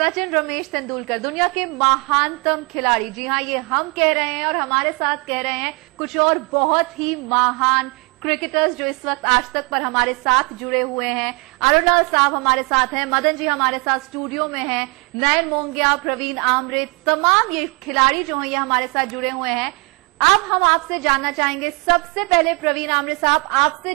सचिन, रमेश तेंदुलकर, दुनिया के महानतम खिलाड़ी। जी हाँ ये हम कह रहे हैं और हमारे साथ कह रहे हैं कुछ और बहुत ही महान क्रिकेटर्स जो इस वक्त आज तक पर हमारे साथ जुड़े हुए हैं। अरुणाल साहब हमारे साथ हैं, मदन जी हमारे साथ स्टूडियो में हैं, नयन मोंगिया, प्रवीण आमरे, तमाम ये खिलाड़ी जो हैं ये हमारे साथ जुड़े हुए हैं। अब हम आपसे जानना चाहेंगे, सबसे पहले प्रवीण आमरे साहब आपसे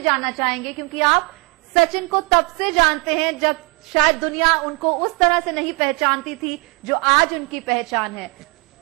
जानना चाहेंगे, क्योंकि आप सचिन को तब से जानते हैं जब शायद दुनिया उनको उस तरह से नहीं पहचानती थी जो आज उनकी पहचान है।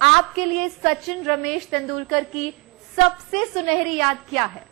आपके लिए सचिन रमेश तेंदुलकर की सबसे सुनहरी याद क्या है?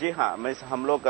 जी हाँ मैं हम लोग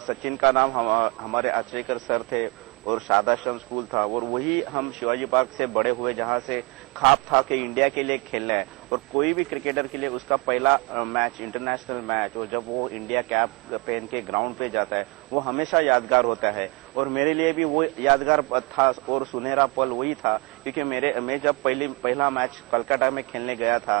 सचिन का नाम हम हमारे आचरेकर सर थे और शादाश्रम स्कूल था और वही हम शिवाजी पार्क से बड़े हुए जहाँ से खाप था कि इंडिया के लिए खेलना है। और कोई भी क्रिकेटर के लिए उसका पहला मैच इंटरनेशनल मैच और जब वो इंडिया कैप पहन के ग्राउंड पे जाता है वो हमेशा यादगार होता है। और मेरे लिए भी वो यादगार था और सुनहरा पल वही था क्योंकि मेरे मैं जब पहली पहला मैच कलकत्ता में खेलने गया था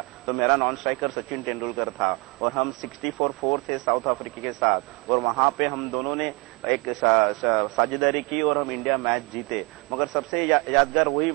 तो मेरा नॉन स्ट्राइकर सचिन तेंदुलकर था और हम 64 फोर थे साउथ अफ्रीका के साथ और वहाँ पे हम दोनों ने एक साझेदारी की और हम इंडिया मैच जीते। मगर सबसे या, यादगार वही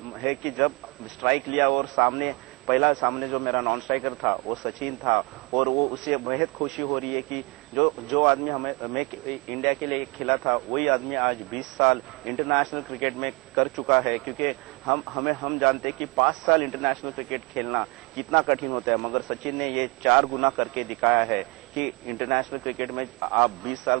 है कि जब स्ट्राइक लिया और सामने पहला सामने जो मेरा नॉन स्ट्राइकर था, वो सचिन था और वो उसे बेहद खुशी हो रही है कि जो जो आदमी हमें मैं इंडिया के लिए खेला था, वही आदमी आज 20 साल इंटरनेशनल क्रिकेट में कर चुका है। क्योंकि हम, हमें, हम जानते हैं कि पाँच साल इंटरनेशनल क्रिकेट खेलना कितना कठिन होता है, मगर सचिन ने ये चार गुना करके दिखाया है। कि इंटरनेशनल क्रिकेट में आप 20 साल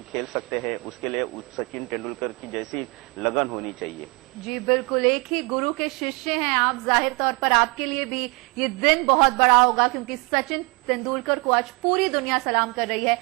खेल सकते हैं, उसके लिए उस सचिन तेंदुलकर की जैसी लगन होनी चाहिए। जी, बिल्कुल, एक ही गुरु के शिष्य हैं आप, ज़ाहिर तौर पर आपके लिए भी ये दिन बहुत बड़ा होगा, क्योंकि सचिन तेंदुलकर को आज पूरी दुनिया सलाम कर रही है।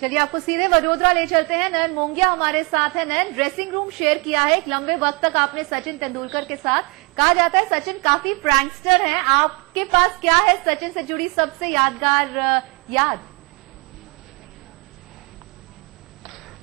चलिए, आपको सीधे वडोदरा ले चलते हैं। नयन मोंगिया हमारे साथ है। नयन ड्रेसिंग रूम शेयर किया है। एक लंबे वक्त तक आपने सचिन तेंदुलकर के साथ। कहा जाता है, सचिन काफ़ी प्रैंकस्टर हैं। आपके पास क्या है सचिन से जुड़ी सबसे यादगार याद?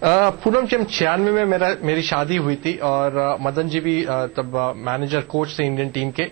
पूनम जब छियानवे में मेरा, मेरी शादी हुई थी और मदन जी भी तब मैनेजर, कोच थे इंडियन टीम के।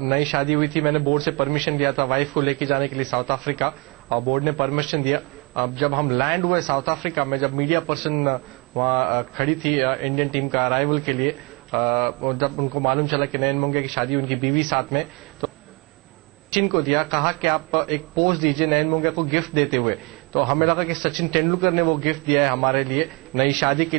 नई शादी हुई थी, मैंने बोर्ड से परमिशन लिया था वाइफ को लेके जाने के लिए साउथ अफ्रीका और बोर्ड ने परमिशन दिया। अब जब हम लैंड हुए साउथ अफ्रीका में, जब मीडिया पर्सन वहाँ खड़ी थी इंडियन टीम का अराइवल के लिए जब उनको मालूम चला कि नयन मोंगिया की शादी उनकी बीवी साथ में तो सचिन को दिया, कहा कि आप एक पोस्ट दीजिए नयन मोंगिया को गिफ्ट देते हुए। तो हमें लगा कि सचिन तेंदुलकर ने वो गिफ्ट दिया है हमारे लिए, नई शादी के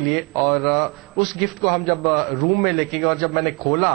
लिए, और उस गिफ्ट को हम जब रूम में लेके गए और जब मैंने खोला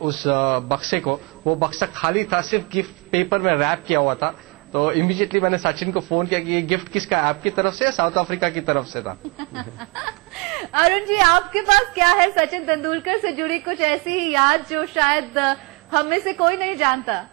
उस बक्से को, वो बक्सा खाली था, सिर्फ़ गिफ्ट पेपर में रैप किया हुआ था। तो इमीडिएटली मैंने सचिन को फ़ोन किया कि ये गिफ्ट किसका आपकी तरफ़ से या साउथ अफ्रीका की तरफ़ से था? अरुण जी, आपके पास क्या है सचिन तेंदुलकर से जुड़ी कुछ ऐसी याद जो शायद हम से कोई नहीं जानता?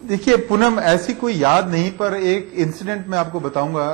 देखिए, पूनम, ऐसी कोई याद नहीं, पर एक इंसिडेंट मैं आपको बताऊँगा।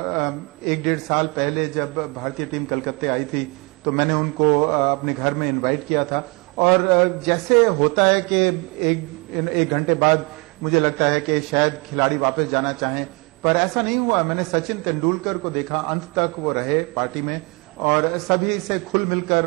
एक डेढ़ साल पहले जब भारतीय टीम कलकत्ते आई थी तो मैंने उनको अपने घर में इनवाइट किया था। और जैसे होता है कि एक एक घंटे बाद मुझे लगता है कि शायद खिलाड़ी वापस जाना चाहें, पर ऐसा नहीं हुआ। मैंने सचिन तेंदुलकर को देखा, अंत तक वो रहे पार्टी में। और सभी से खुल मिलकर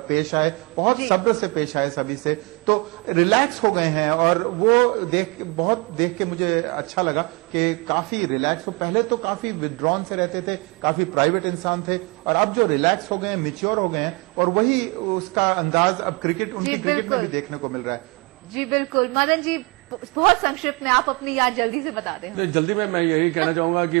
पेश आए। बहुत सब्र से पेश आए सभी से। तो रिलैक्स हो गए हैं और वो देख बहुत देख के मुझे अच्छा लगा कि काफ़ी रिलैक्स हो। पहले तो काफ़ी विद्रॉन से रहते थे काफ़ी प्राइवेट इंसान थे और अब जो रिलैक्स हो गए हैं मिच्योर हो गए हैं और वही उसका अंदाज अब क्रिकेट उनकी क्रिकेट में भी देखने को मिल रहा है। जी बिल्कुल। मदन जी बहुत संक्षिप्त में आप अपनी याद जल्दी से बता दें। जल्दी में मैं यही कहना चाहूँगा कि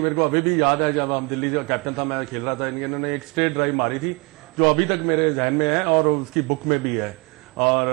मेरे को अभी भी याद है जब हम दिल्ली कैप्टन था मैं खेल रहा था। इन्होंने एक स्ट्रेट ड्राइव मारी थी जो अभी तक मेरे जहन में है और उसकी बुक में भी है। और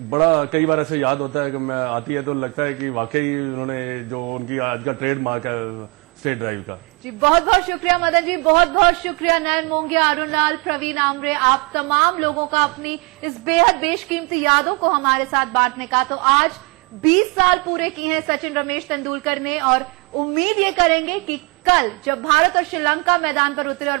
बड़ा कई बार ऐसे याद होता है कि मैं आती है तो लगता है कि वाकई उन्होंने जो उनकी आज का ट्रेड मार्क है स्टेट ड्राइव का। जी बहुत बहुत शुक्रिया मदन जी बहुत बहुत शुक्रिया नयन मोंगिया अरुण लाल प्रवीण आमरे आप तमाम लोगों का अपनी इस बेहद बेशकीमती यादों को हमारे साथ बांटने का। तो आज 20 साल पूरे किए हैं सचिन रमेश तेंदुलकर ने और उम्मीद ये करेंगे कि कल जब भारत और श्रीलंका मैदान पर उतरे और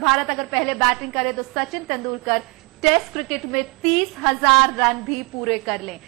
भारत अगर पहले बैटिंग करे तो सचिन तेंदुलकर टेस्ट क्रिकेट में तीस हज़ार रन भी पूरे कर लें।